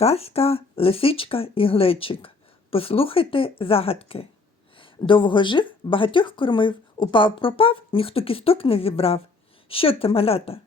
Казка, лисичка і глечик. Послухайте загадки. Довго жив, багатьох кормив, упав пропав, ніхто кісток не зібрав. Що це малята?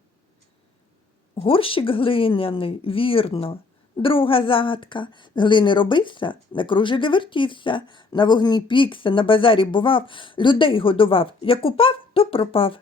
Горщик глиняний, вірно. Друга загадка. Глини робився, на кружелі вертівся, на вогні пікся, на базарі бував, людей годував. Як упав, то пропав.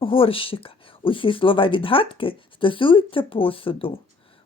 Горщик. Усі слова відгадки стосуються посуду.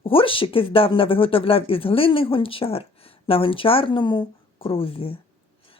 Горщики здавна виготовляв із глини гончар на гончарному крузі.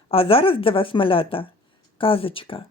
А зараз для вас малята казочка.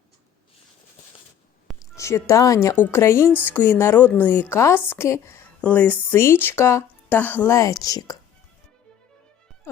Читання української народної казки Лисичка та Глечик.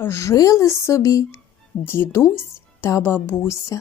Жили собі дідусь та бабуся.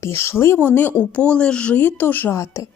Пішли вони у поле жито жати,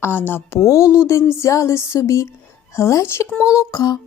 а на полудень взяли собі глечик молока.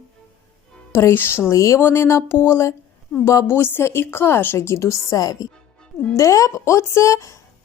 Прийшли вони на поле, бабуся і каже дідусеві. Де б оце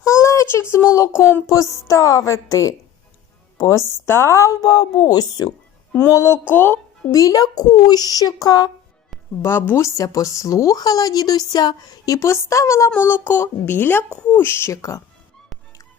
глечик з молоком поставити? Постав, бабусю, молоко біля кущика. Бабуся послухала дідуся і поставила молоко біля кущика.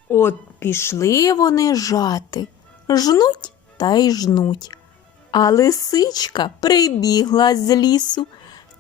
От пішли вони жати, жнуть та й жнуть. А лисичка прибігла з лісу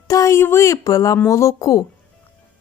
та й випила молоко.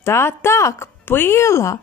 Та так пила,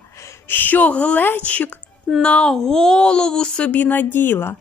що глечик на голову собі наділа.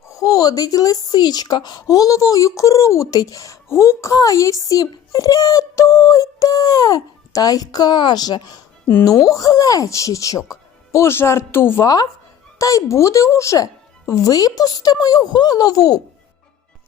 Ходить лисичка, головою крутить, гукає всім Рятуйте. Та й каже Ну, глечичок, пожартував, та й буде уже. Випусти мою голову.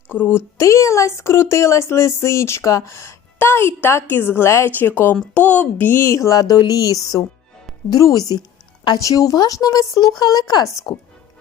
Крутилась, крутилась лисичка, та й так із глечиком побігла до лісу. Друзі, а чи уважно ви слухали казку?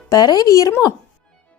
Перевірмо.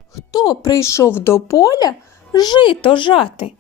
Хто прийшов до поля жито жати?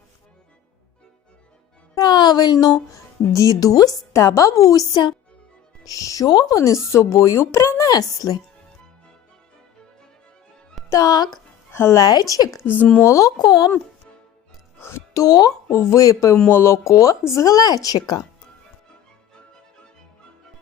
Правильно, дідусь та бабуся. Що вони з собою принесли? Так, глечик з молоком. Хто випив молоко з глечика?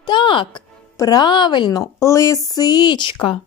Так, правильно, лисичка.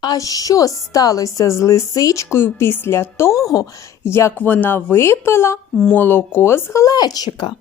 А що сталося з лисичкою після того, як вона випила молоко з глечика?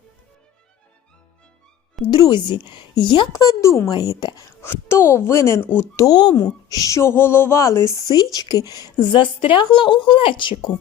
Друзі, як ви думаєте, хто винен у тому, що голова лисички застрягла у глечику?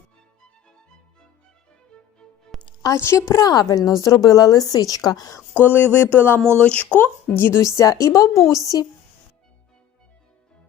А чи правильно зробила лисичка, коли випила молочко дідуся і бабусі?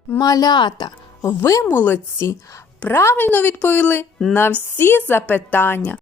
Малята, ви молодці, правильно відповіли на всі запитання.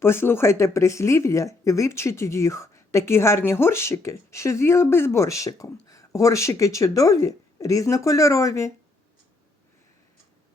Послухайте прислів'я і вивчіть їх. Такі гарні горщики, що з'їли би з борщиком. Горщики чудові, різнокольорові.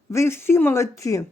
Ви всі молодці.